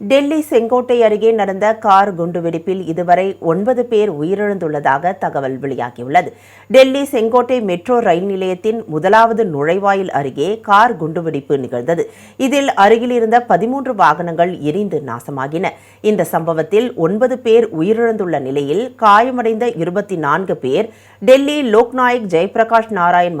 டெல்லி செங்கோட்டை அருகே நடந்த கார் குண்டுவெடிப்பில் இதுவரை ஒன்பது பேர் உயிரிழந்துள்ளதாக தகவல் வெளியாகியுள்ளது. டெல்லி செங்கோட்டை மெட்ரோ ரயில் நிலையத்தின் முதலாவது நுழைவாயில் அருகே கார் குண்டுவெடிப்பு நிகழ்ந்தது. இதில் அருகில் இருந்த பதிமூன்று வாகனங்கள் எரிந்து நாசமாகின. இந்த சம்பவத்தில் ஒன்பது பேர் உயிரிழந்துள்ள நிலையில் காயமடைந்த இருபத்தி நான்கு பேர் டெல்லி லோக்நாயக் ஜெயபிரகாஷ் நாராயண்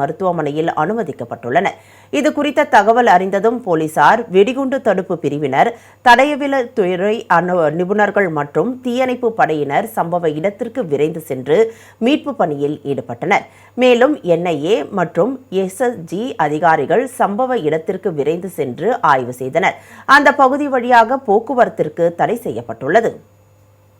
மருத்துவமனையில் அனுமதிக்கப்பட்டுள்ளனர். இது குறித்த தகவல் அறிந்ததும் போலீசார் வெடிகுண்டு தடுப்பு பிரிவினர் தடையவே துறை அணு- நிபுணர்கள் மற்றும் தீயணைப்பு படையினர் சம்பவ இடத்திற்கு விரைந்து சென்று மீட்பு பணியில் ஈடுபட்டனர் மேலும் என்ஐஏ மற்றும் எஸ்எஸ்ஜி அதிகாரிகள் சம்பவ இடத்திற்கு விரைந்து சென்று ஆய்வு செய்தனர் அந்த பகுதி வழியாக போக்குவரத்திற்கு தடை செய்யப்பட்டுள்ளது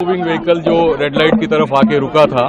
मूविंग व्हीकल जो रेड लाइट की तरफ आके रुका था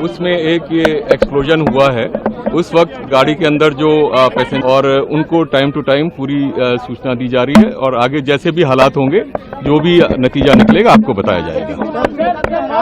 उसमें एक ये एक्सप्लोजन हुआ है। उस वक्त गाड़ी के अंदर जो पैसेंजर और उनको टाइम टू टाइम पूरी सूचना दी जा रही है और आगे जैसे भी हालात होंगे, जो भी नतीजा निकलेगा आपको बताया जाएगा।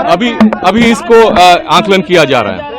अभी अभी इसको आंकलन किया जा रहा है।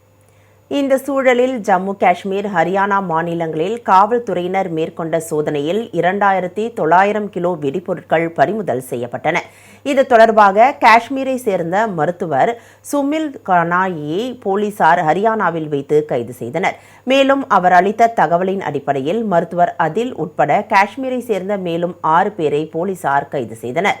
இந்த சூழலில் ஜம்மு காஷ்மீர் ஹரியானா மாநிலங்களில் காவல்துறையினர் மேற்கொண்ட சோதனையில் இரண்டாயிரத்தி தொள்ளாயிரம் கிலோ வெடிபொருட்கள் பறிமுதல் செய்யப்பட்டன. இது தொடர்பாக காஷ்மீரை சேர்ந்த மருத்துவர் சுமில் கனாயியை போலீசார் ஹரியானாவில் வைத்து கைது செய்தனர். மேலும் அவர் அளித்த தகவலின் அடிப்படையில் மருத்துவர் அதில் உட்பட காஷ்மீரை சேர்ந்த மேலும் ஆறு பேரை போலீசார் கைது செய்தனர்.